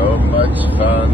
so much fun.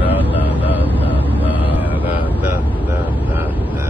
La la la la la la la la la la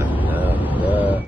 la.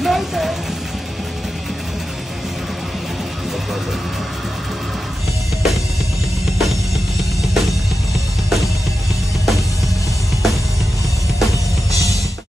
Amazing!